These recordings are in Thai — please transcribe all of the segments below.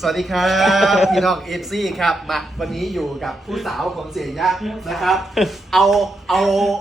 สวัสดีครับ พี่น้องเอฟซีครับมาวันนี้อยู่กับผู้สาวของเสียยะนะครับ เอาเอา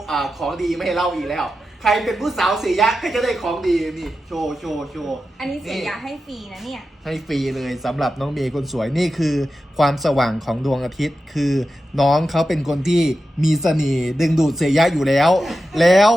อ่าของดีไม่ให้เล่าอีกแล้ว ใครเป็นผู้สาวเสียยะก็จะได้ของดีนี่โชว์โชว์โชว์อันนี้เสียยาให้ฟรีนะเนี่ย ให้ฟรีเลยสำหรับน้องเมย์คนสวยนี่คือความสว่างของดวงอาทิตย์ คือน้องเขาเป็นคนที่มีเสน่ห์ดึงดูดเสียยะอยู่แล้ว แล้ว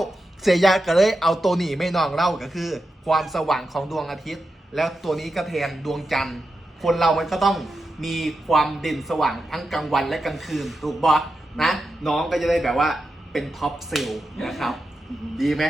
เสียยะก็เลยเอาตัวหนีไม่น้องเล่าก็คือ ความสว่างของดวงอาทิตย์ แล้วตัวนี้ก็แทนดวงจันทร์ คนเรามันก็ต้องมีความเด่นสว่างทั้งกลางวันและกลางคืนถูกบอนะน้องก็จะได้แบบว่าเป็นท็อปเซลล์นะครับ ดีไหม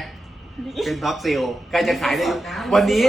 เป็นท็อปเซลล์ใกล้จะขายได้ วันนี้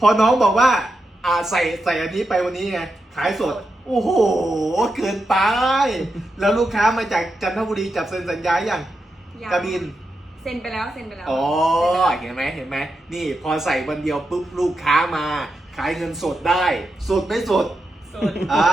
พอน้องบอกว่าอ่าใส่ใส่อันนี้ไปวันนี้ไงขายสด โอ้โหเกินไป แล้วลูกค้ามาจากจันทบุรีจับเซ็นสัญญาอย่างยังกระบิน เซ็นไปแล้วเซ็นไปแล้วอ๋อเห็นไหมเห็นไหมนี่พอใส่วันเดียวปุ๊บลูกค้ามา ขายเงินสดได้ สดไม่สด สด อ่า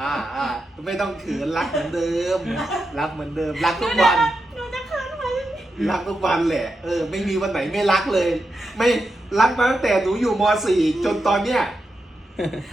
อ่าอ่าไม่ต้องถือรักเหมือนเดิม รักเหมือนเดิม รักทุกวัน หนูจะเขินพอเลยรักทุกวันแหละ เออ ไม่มีวันไหนไม่รักเลย ไม่รักมาตั้งแต่หนูอยู่ม .4 จนตอนเนี้ย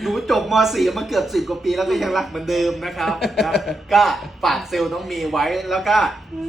หนูจบม .4 มาเกือบสิบ10กว่าปีแล้วก็ยังรักเหมือนเดิมนะครับนะก็ฝากเซลล์น้องเมย์ไว้แล้วก็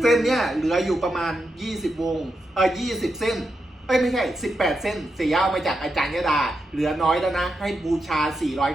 เส้นเนี้ยเหลืออยู่ประมาณ 20 วง เออ20 เส้นเอ้ยไม่ใช่ 18 เส้นเสียยวมาจากอาจารย์ยดา เหลือน้อยแล้วนะ ให้บูชา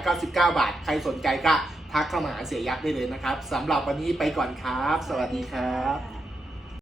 499 บาท ใครสนใจก็ทักเข้ามาหาเสียยักษ์ได้เลยนะครับสำหรับวันนี้ไปก่อนครับ สวัสดีครับ